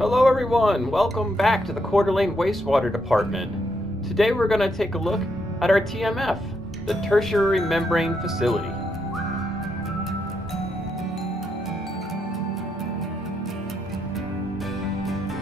Hello everyone, welcome back to the Coeur d'Alene Wastewater Department. Today we're going to take a look at our TMF, the Tertiary Membrane Facility.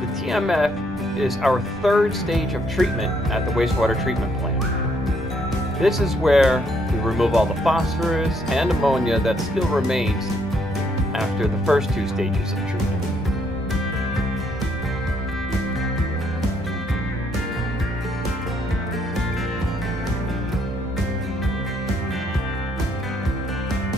The TMF is our third stage of treatment at the wastewater treatment plant. This is where we remove all the phosphorus and ammonia that still remains after the first two stages of treatment.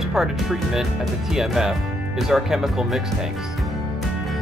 First part of treatment at the TMF is our chemical mix tanks.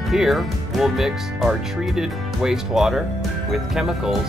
Here, we'll mix our treated wastewater with chemicals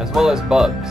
as well as bugs.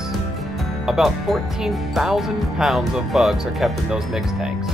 About 14,000 pounds of bugs are kept in those mix tanks.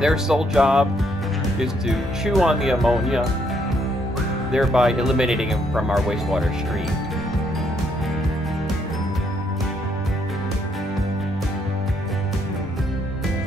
Their sole job is to chew on the ammonia, thereby eliminating it from our wastewater stream.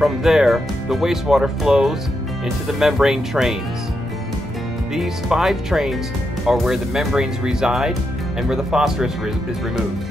From there, the wastewater flows into the membrane trains. These five trains are where the membranes reside and where the phosphorus is removed.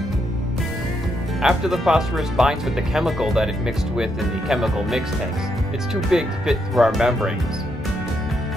After the phosphorus binds with the chemical that it mixed with in the chemical mix tanks, it's too big to fit through our membranes.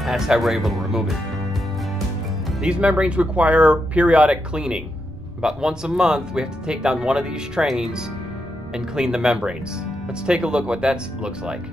That's how we're able to remove it. These membranes require periodic cleaning. About once a month, we have to take down one of these trains and clean the membranes. Let's take a look what that looks like.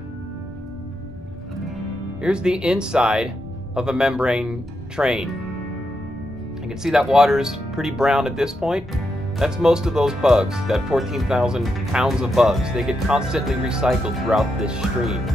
Here's the inside of a membrane train. You can see that water is pretty brown at this point. That's most of those bugs, that 14,000 pounds of bugs. They get constantly recycled throughout this stream.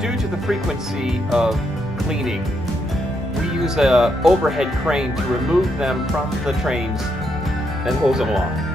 Due to the frequency of cleaning, use a overhead crane to remove them from the trains and hose them off.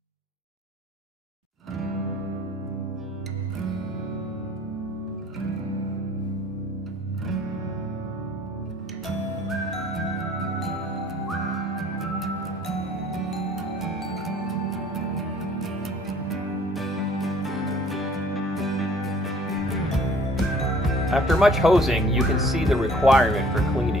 After much hosing, you can see the requirement for cleaning.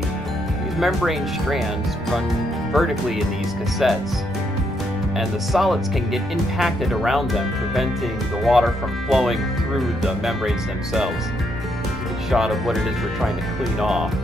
These membrane strands run vertically in these cassettes, and the solids can get impacted around them, preventing the water from flowing through the membranes themselves. Is a shot of what it is we're trying to clean off.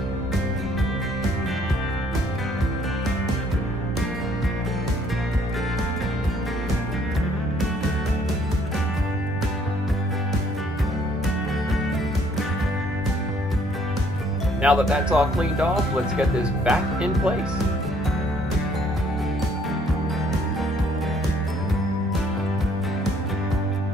Now that that's all cleaned off, let's get this back in place.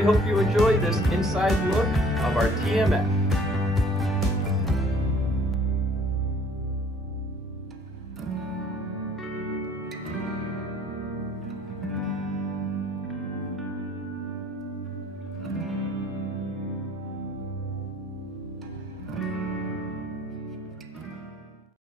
We hope you enjoy this inside look of our TMF.